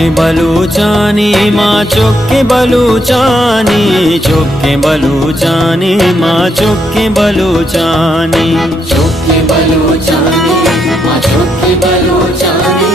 चुके बलूचानी माँ चुके बलूचानी चुके बलूचानी माँ चुके बलूचानी चुके बलूचानी माँ चुके बलूचानी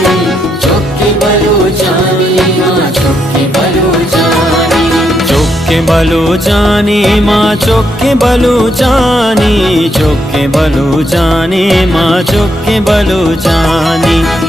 चुके बलूचानी माँ चुके बलूचानी चुके बलूचानी माँ चुके बलूचानी चुके बलूचानी माँ चुके बलूचानी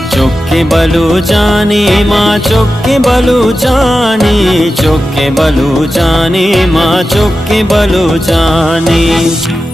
के बलू जानी माँ चुपके बलू जानी चुपके बलू जानी माँ चुपके बलू जानी।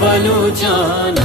बलो जानी।